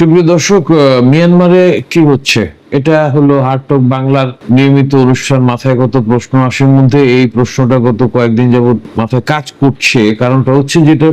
সুপ্রিয় দর্শক মিয়ানমারে কি হচ্ছে? এটা হলো হার্ট অফ বাংলার নিয়মিত অনুষ্ঠান। মাথায় কত প্রশ্ন আসের মধ্যে এই প্রশ্নটা গত কয়েকদিন যাবৎ মাথায় কাজ করছে। কারণটা হচ্ছে যেটা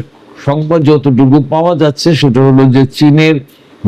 সংবাদ যতটুকু পাওয়া যাচ্ছে, সেটা হলো যে চীনের,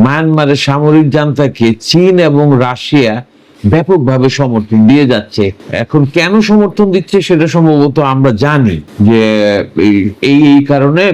মায়ানমারের সামরিক জান্তাকে চীন এবং রাশিয়া ব্যাপকভাবে সমর্থন দিয়ে যাচ্ছে। এখন কেন সমর্থন দিচ্ছে সেটা সম্ভবত আমরা জানি যে, এই- এই কারণে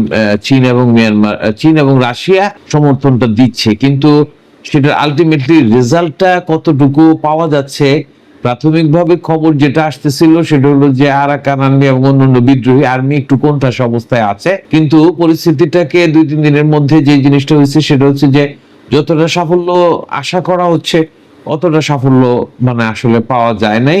চীন এবং মিয়ানমার চীন এবং রাশিয়া সমর্থনটা দিচ্ছে। কিন্তু সেটার আলটিমেটলি রেজাল্টটা কতটুকু পাওয়া যাচ্ছে, প্রাথমিকভাবে খবর যেটা আসতেছিল সেটা হলো যে আরাকান আর্মি এবং অন্যান্য বিদ্রোহী আর্মি একটু কোণঠাসা অবস্থায় আছে। কিন্তু পরিস্থিতিটাকে দুই, তিন দিনের মধ্যে যে জিনিসটা হয়েছে সেটা হচ্ছে যে, যতটা সাফল্য আশা করা হচ্ছে অতটা সাফল্য মানে আসলে পাওয়া যায় নাই।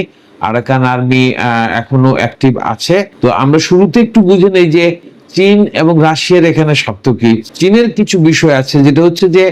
আরাকান আর্মি এখনও অ্যাক্টিভ আছে। তো আমরা শুরুতে একটু বুঝে নেই যে চীন এবং রাশিয়ার এখানে স্বার্থ কি। চীনের কিছু বিষয় আছে, যেটা হচ্ছে যে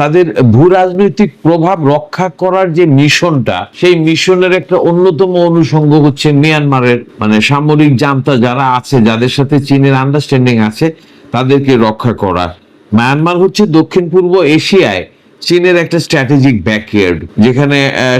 তাদের ভূ রাজনৈতিক প্রভাব রক্ষা করার যে মিশনটা, সেই মিশনের একটা অন্যতম অনুষঙ্গ হচ্ছে মিয়ানমারের মানে সামরিক জান্তা যারা আছে, যাদের সাথে চীনের আন্ডারস্ট্যান্ডিং আছে, তাদেরকে রক্ষা করা মায়ানমার হচ্ছে দক্ষিণ পূর্ব এশিয়ায় চীনের একটা স্ট্র্যাটেজিক ব্যাকইয়ার্ড যেখানে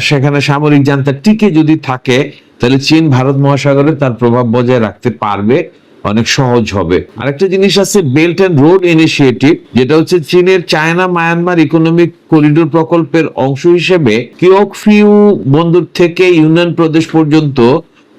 সেখানে সামরিক জান্তা টিকে যদি থাকে, তাহলে চীন ভারত মহাসাগরে তার প্রভাব বজায় রাখতে পারবে, অনেক সহজ হবে। আরেকটা জিনিস আছে বেল্ট অ্যান্ড রোড ইনিশিয়েটিভ যেটা হচ্ছে চীনের চায়না মায়ানমার ইকোনমিক করিডোর প্রকল্পের অংশ হিসেবে কিওক ফিউ বন্দর থেকে ইউনিয়ন প্রদেশ পর্যন্ত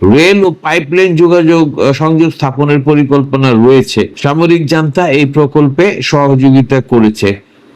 রেল ও পাইপলাইন যোগাযোগ সংযোগ স্থাপনের পরিকল্পনা রয়েছে। সামরিক জান্তা এই প্রকল্পে সহযোগিতা করেছে।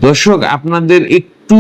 দর্শক, আপনাদের একটু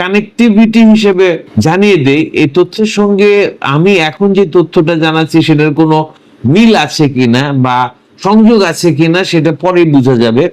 কানেক্টিভিটি হিসেবে জানিয়ে দেই, এই তথ্যের সঙ্গে আমি এখন যে তথ্যটা জানাচ্ছি, সেটার কোনো মিল আছে কিনা বা সংযোগ আছে কিনা, সেটা পরে বোঝা যাবে।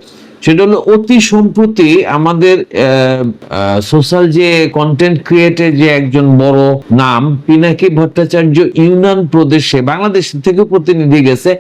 সেটা হলো, অতি সম্প্রতি আমাদের সোশ্যাল যে কন্টেন্ট ক্রিয়েটর যে একজন বড় নাম, পিনাকি ভট্টাচার্য ইউনিয়ন প্রদেশে, বাংলাদেশ থেকে প্রতিনিধি গেছে।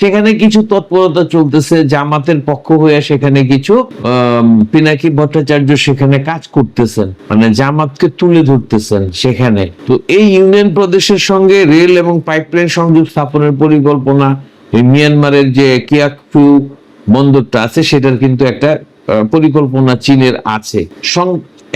সেখানে কিছু তৎপরতা চলতেছে, জামাতের পক্ষ হয়ে সেখানে কিছু পিনাকি ভট্টাচার্য সেখানে কাজ করতেছেন মানে জামাতকে তুলে ধরতেছেন সেখানে। তো এই ইউনিয়ন প্রদেশের সঙ্গে রেল এবং পাইপলাইন সংযোগ স্থাপনের পরিকল্পনা মিয়ানমারের যে কিয়াকফু বন্দরটা আছে, সেটার কিন্তু একটা পরিকল্পনা চীনের আছে।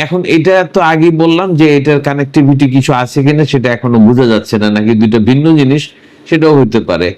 এখন এটা তো আগে বললাম যে এটার কানেক্টিভিটি কিছু আছে কিনা, সেটা এখনও বোঝা যাচ্ছে না, নাকি দুইটা ভিন্ন জিনিস, সেটাও হতে পারে।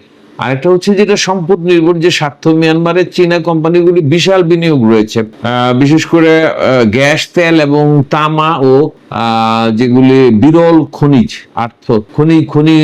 আরেকটা হচ্ছে যেটা সম্পদ নির্ভর যে স্বার্থ মিয়ানমারের চীনা কোম্পানিগুলি বিশাল বিনিয়োগ রয়েছে। বিশেষ করে গ্যাস, তেল এবং তামা ও যেগুলি বিরল খনিজ, আর্থ খনি খনি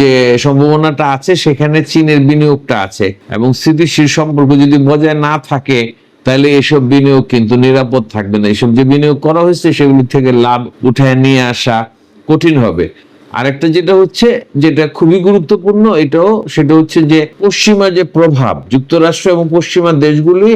যে সম্ভাবনাটা আছে, সেখানে চীনের বিনিয়োগটা আছে। এবং স্থিতিশীল সম্পর্ক যদি বজায় না থাকে, তাহলে এসব বিনিয়োগ কিন্তু নিরাপদ থাকবে না। এসব যে বিনিয়োগ করা হয়েছে, সেগুলি থেকে লাভ উঠায় নিয়ে আসা কঠিন হবে। আরেকটা যেটা হচ্ছে, যেটা খুবই গুরুত্বপূর্ণ, এটাও সেটা হচ্ছে যে পশ্চিমা যে প্রভাব, যুক্তরাষ্ট্র এবং পশ্চিমা দেশগুলি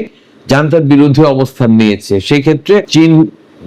জান্তার বিরুদ্ধে অবস্থান নিয়েছে। সেই ক্ষেত্রে চীন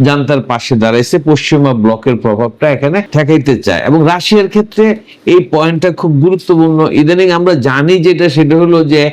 জান্তার পাশে দাঁড়াইছে, পশ্চিমা ব্লকের প্রভাবটা এখানে ঠেকাইতে চায়। এবং রাশিয়ার ক্ষেত্রে এই পয়েন্টটা খুব গুরুত্বপূর্ণ। ইদানিং আমরা জানি যেটা, সেটা হলো যে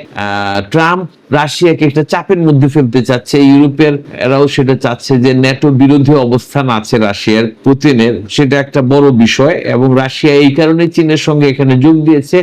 ট্রাম্প রাশিয়াকে একটা চাপের মধ্যে ফেলতে চাচ্ছে। ইউরোপের এরাও সেটা চাচ্ছে যে, ন্যাটো বিরোধী অবস্থান আছে রাশিয়ার পুতিনের। সেটা একটা বড় বিষয়। এবং রাশিয়া এই কারণে চীনের সঙ্গে এখানে যোগ দিয়েছে।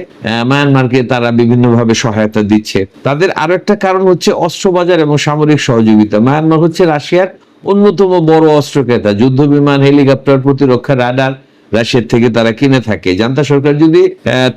মায়ানমারকে তারা বিভিন্নভাবে সহায়তা দিচ্ছে। তাদের আরও একটা কারণ হচ্ছে অস্ত্র বাজার এবং সামরিক সহযোগিতা। মায়ানমার হচ্ছে রাশিয়ার অন্যতম বড় অস্ত্র ক্রেতা যুদ্ধ বিমান হেলিকপ্টার প্রতিরক্ষা রাডার রাশিয়ার থেকে তারা কিনে থাকে। জান্তা সরকার যদি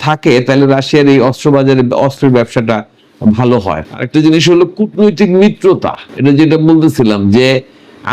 থাকে, তাহলে রাশিয়ার এই অস্ত্র বাজারে অস্ত্রের ব্যবসাটা ভালো হয়। আরেকটা জিনিস হলো কূটনৈতিক মিত্রতা। এটা যেটা বলতেছিলাম যে,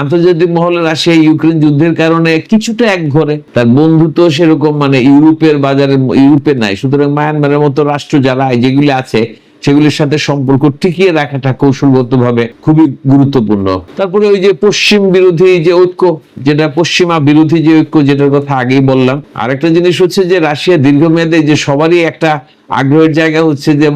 আন্তর্জাতিক মহলে রাশিয়া ইউক্রেন যুদ্ধের কারণে কিছুটা এক ঘরে। তার বন্ধু তো সেরকম মানে ইউরোপের বাজারে, ইউরোপে নাই, সুতরাং মায়ানমারের মতো রাষ্ট্র যারা, যেগুলি আছে সেগুলির সাথে সম্পর্ক টিকিয়ে রাখাটা কৌশলগতভাবে খুবই গুরুত্বপূর্ণ। তারপরে ওই যে পশ্চিম বিরোধী যে ঐক্য, যেটা পশ্চিমা বিরোধী যে ঐক্য, যেটার কথা আগেই বললাম। আরেকটা জিনিস হচ্ছে যে রাশিয়া দীর্ঘমেয়াদে যে সবারই একটা আগ্রহের জায়গা হচ্ছে যে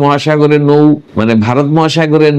মহাসাগরের নৌ মানে ভারত মহাসাগরের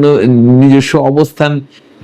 নিজস্ব অবস্থান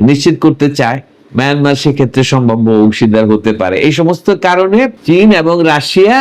নিশ্চিত করতে চায়। মায়ানমার সেক্ষেত্রে সম্ভাব্য অংশীদার হতে পারে। এই সমস্ত কারণে চীন এবং রাশিয়া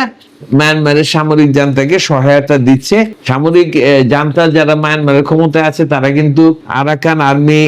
মায়ানমারের সামরিক জান্তাকে সহায়তা দিচ্ছে। সামরিক জান্তা যারা মায়ানমারের ক্ষমতায় আছে, তারা কিন্তু আরাকান আর্মি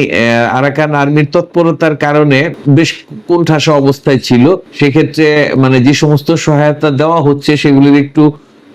আরাকান আর্মির তৎপরতার কারণে বেশ কোণঠাসা অবস্থায় ছিল। সেক্ষেত্রে মানে যে সমস্ত সহায়তা দেওয়া হচ্ছে, সেগুলির একটু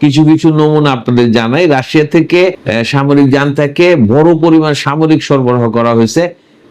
কিছু কিছু নমুনা আপনাদের জানাই। রাশিয়া থেকে সামরিক জান্তাকে বড় পরিমাণ সামরিক সরবরাহ করা হয়েছে।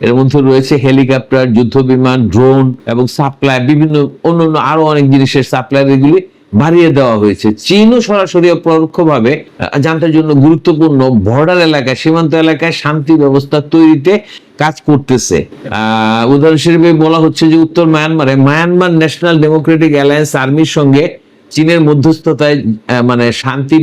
এর মধ্যে রয়েছে হেলিকপ্টার যুদ্ধ বিমান ড্রোন এবং সাপ্লাই বিভিন্ন অন্যান্য আরও অনেক জিনিসের সাপ্লাই এগুলি বাড়িয়ে দেওয়া হয়েছে। চীনও সরাসরি পরোক্ষভাবে জানতার জন্য গুরুত্বপূর্ণ বর্ডার এলাকায় সীমান্ত এলাকায় শান্তি ব্যবস্থা তৈরিতে কাজ করতেছে। আহ, উদাহরণ হিসেবে বলা হচ্ছে যে উত্তর মায়ানমারে মায়ানমার ন্যাশনাল ডেমোক্রেটিক অ্যালায়েন্স আর্মির সঙ্গে চীনের মধ্যস্থতায় মানে শান্তি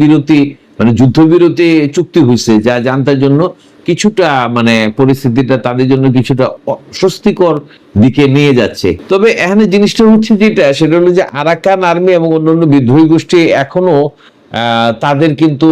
বিরতি মানে যুদ্ধবিরতি চুক্তি হয়েছে যা জানতার জন্য কিছুটা মানে পরিস্থিতিটা তাদের জন্য কিছুটা স্বস্তিকর দিকে নিয়ে যাচ্ছে। তবে এখানে জিনিসটা হচ্ছে যেটা, সেটা হলো যে আরাকান আর্মি এবং অন্যান্য বিদ্রোহী গোষ্ঠী এখনও তাদের কিন্তু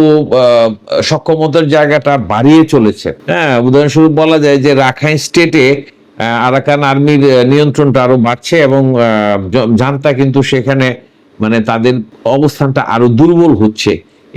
সক্ষমতার জায়গাটা বাড়িয়ে চলেছে। হ্যাঁ উদাহরণস্বরূপ বলা যায় যে রাখাইন স্টেটে আরাকান আর্মির নিয়ন্ত্রণটা আরও বাড়ছে এবং জান্তা কিন্তু সেখানে মানে তাদের অবস্থানটা আরও দুর্বল হচ্ছে।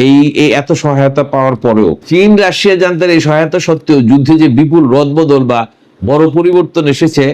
এই এত সহায়তা পাওয়ার পরেও চীন, রাশিয়া জানতার এই সহায়তা সত্ত্বেও যুদ্ধে যে বিপুল রদবদল বা বড় পরিবর্তন এসেছে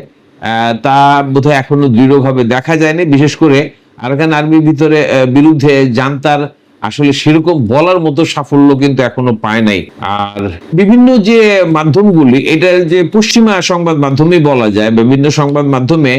তা বোধহয় এখনও দৃঢ়ভাবে দেখা যায়নি। বিশেষ করে আরাকান আর্মির ভিতরে বিরুদ্ধে জান্তার আসলে সেরকম বলার মতো সাফল্য কিন্তু এখনও পায় নাই। আর বিভিন্ন যে মাধ্যমগুলি, এটা যে পশ্চিমা সংবাদ মাধ্যমে বলা যায় বিভিন্ন সংবাদ মাধ্যমে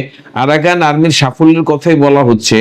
আরাকান আর্মির সাফল্যের কথাই বলা হচ্ছে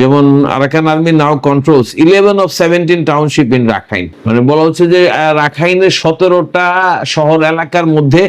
যেমন Arakan army now controls eleven of seventeen township in Rakhine মানে বলা হচ্ছে যে রাখাইনের সতেরোটা শহর এলাকার মধ্যে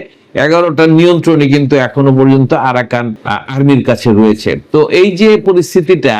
এগারোটা নিয়ন্ত্রণই কিন্তু এখনও পর্যন্ত আরাকান আর্মির কাছে রয়েছে। তো এই যে পরিস্থিতিটা,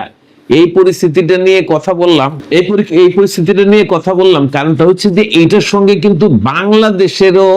এই পরিস্থিতিটা নিয়ে কথা বললাম, এই এই পরিস্থিতিটা নিয়ে কথা বললাম, কারণটা হচ্ছে যে এইটার সঙ্গে কিন্তু বাংলাদেশেরও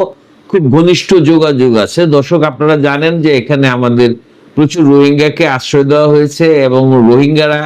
খুব ঘনিষ্ঠ যোগাযোগ আছে। দর্শক, আপনারা জানেন যে এখানে আমাদের প্রচুর রোহিঙ্গাকে আশ্রয় দেওয়া হয়েছে এবং রোহিঙ্গারা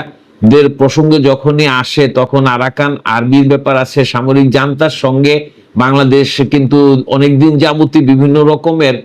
দের প্রসঙ্গ যখনই আসে তখন আরাকান আরবির ব্যাপার আছে, সামরিক জান্তার সঙ্গে বাংলাদেশ কিন্তু অনেকদিন যাবতী বিভিন্ন রকমের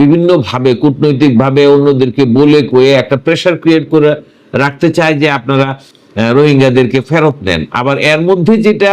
বিভিন্ন ভাবে কূটনৈতিক ভাবে অন্যদেরকে বলে কয়ে একটা প্রেশার ক্রিয়েট করে রাখতে চায় যে আপনারা রোহিঙ্গাদেরকে ফেরত নেন। আবার এর মধ্যে যেটা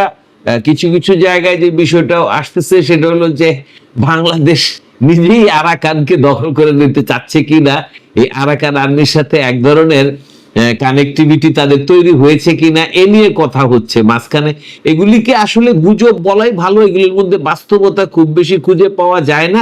কিছু কিছু জায়গায় যে বিষয়টা আসতেছে, সেটা হলো যে বাংলাদেশ নিজেই আরাকানকে দখল করে নিতে চাচ্ছে কিনা, এই আরাকান আর্মির সাথে এক ধরনের কানেক্টিভিটি তাদের তৈরি হয়েছে কিনা, এ নিয়ে কথা হচ্ছে। মাঝখানে এগুলিকে আসলে গুজব বলাই ভালো, এগুলির মধ্যে বাস্তবতা খুব বেশি খুঁজে পাওয়া যায় না।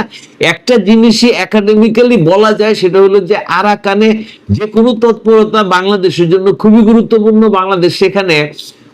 একটা জিনিসই একাডেমিক্যালি বলা যায়, সেটা হলো যে আরাকানে যে কোনো তৎপরতা বাংলাদেশের জন্য খুবই গুরুত্বপূর্ণ। বাংলাদেশ সেখানে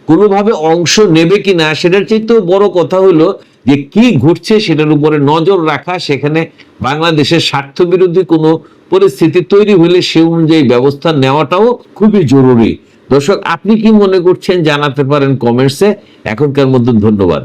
কোনোভাবে অংশ নেবে কি না সেটার চাইতেও বড় কথা হলো যে কি ঘটছে সেটার উপরে নজর রাখা, সেখানে বাংলাদেশের স্বার্থ বিরোধী কোনো পরিস্থিতি তৈরি হলে সে অনুযায়ী ব্যবস্থা নেওয়াটাও খুবই জরুরি। দর্শক, আপনি কি মনে করছেন জানাতে পারেন কমেন্টসে। এখনকার মধ্যে ধন্যবাদ।